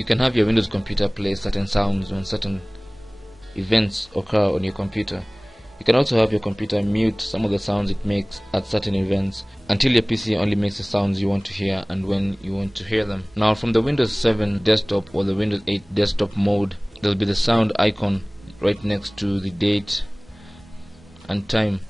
you can have your Windows computer play certain sounds when certain events occur on your computer. You can also have your computer mute some of the sounds it makes at certain events until your PC only makes the sounds you want to hear and when you want to hear them. Now from the Windows 7 desktop or the Windows 8 desktop mode, there will be the sound icon right next to the date and time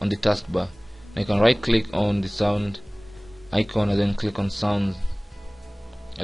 on the taskbar. Now you can right click on the sound icon and then click on sounds.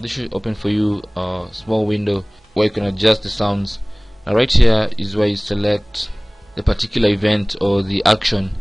This should open for you a small window where you can adjust the sounds. Now right here is where you select the particular event or the action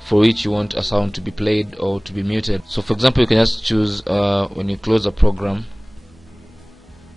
for which you want a sound to be played or to be muted. So for example you can just choose uh, when you close a program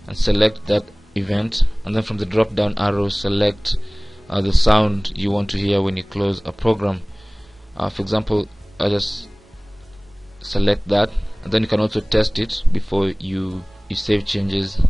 and select that event and then from the drop down arrow select uh, the sound you want to hear when you close a program uh, for example I just select that and then you can also test it before you you save changes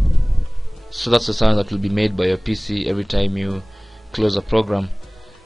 so that's the sound that will be made by your PC every time you close a program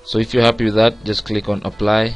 so if you're happy with that just click on apply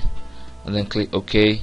and then click OK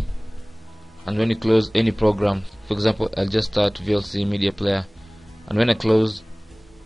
and when you close any program for example I'll just start VLC media player and when I close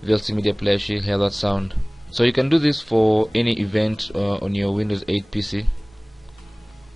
VLC Media Player should hear that sound. So you can do this for any event uh, on your Windows 8 PC.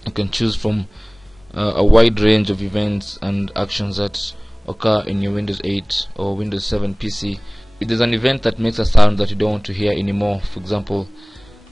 You can choose from uh, a wide range of events and actions that occur in your Windows 8 or Windows 7 PC. If there's an event that makes a sound that you don't want to hear anymore, for example,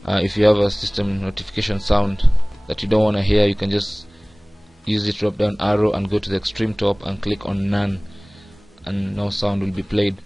uh, if you have a system notification sound that you don't want to hear, you can just use the drop down arrow and go to the extreme top and click on none and no sound will be played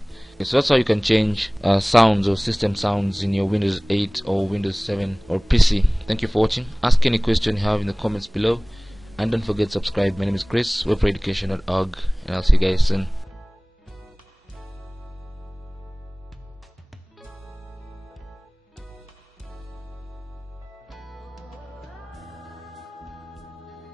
so that's how you can change uh, sounds or system sounds in your Windows 8 or Windows 7 or PC. Thank you for watching. Ask any question you have in the comments below. And don't forget to subscribe. My name is Chris, webproeducation.org, and I'll see you guys soon.